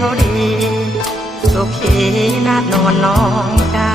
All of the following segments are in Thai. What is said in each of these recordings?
ขาดี สุขีนวลน้องเจ้า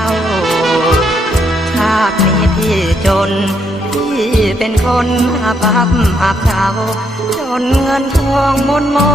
ชาตินี้พี่จน พี่เป็นคนอาภัพอาเจ้าจนเงินทองมนมอ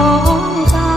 งเจ้า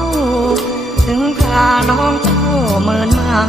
ถึงพาน้องเจ้าเมินมา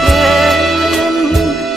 เกิน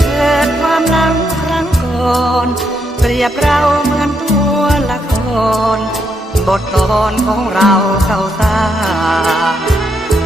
เกิดความหลังครั้งก่อนเปรียบเราเหมือนตัวละคร บทกลอนของเราเข้าสร้าง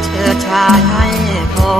เชิดชายให้พอ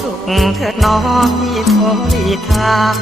สุขเถิดน้องที่พอดีทาง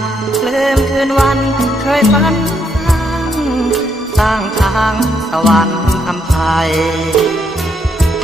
ลืมคืนวันเคยฝันสร้างสร้างทางสวรรค์อำภัย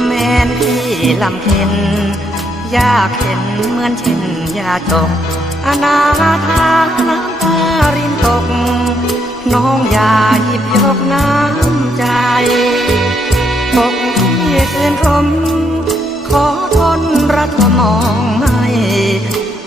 แม่นที่ลำเค็นยากเห็นเหมือนเช่นยาจกอนาถาน้ำตา ขอทนรัฐมองให้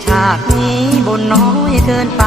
ชาตินี้บุญน้อยเกินไป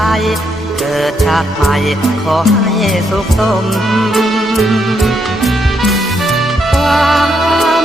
เกิดชาติใหม่ขอให้สุขสมความ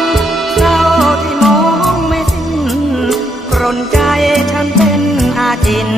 เศร้าที่มองไม่สิ้นรนใจฉันเป็นอาจิน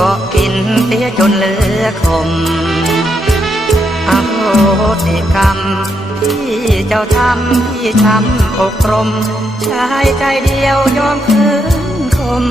ก็กินเสียจนเหลือคม หสิกรรม ที่เจ้าทำที่ช้ำอกรมชายใจเดียวยอมคืนคม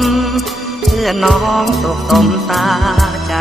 เพื่อน้องสุขสมตาใจ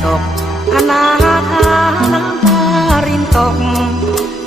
จกอนาถาน้ำตารินตก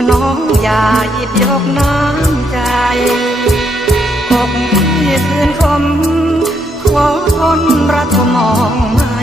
น้องอย่าหยิบยกน้ำใจอกที่คืนคมขอทนรักมองไม่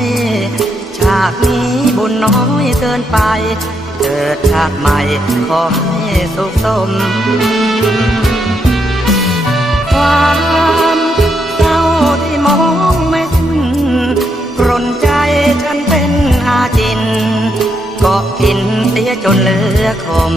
ชาตินี้บุญน้อยเกินไป เกิดชาติใหม่ขอให้สุขสมความ ยจนเหลือคม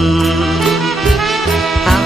เอา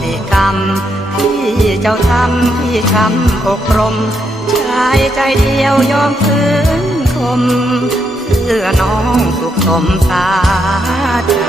สิกรรม ที่เจ้าทำที่ช้ำอกรมชายใจเดียวยอมคืนคมเพื่อน้องสุขสมสาใจ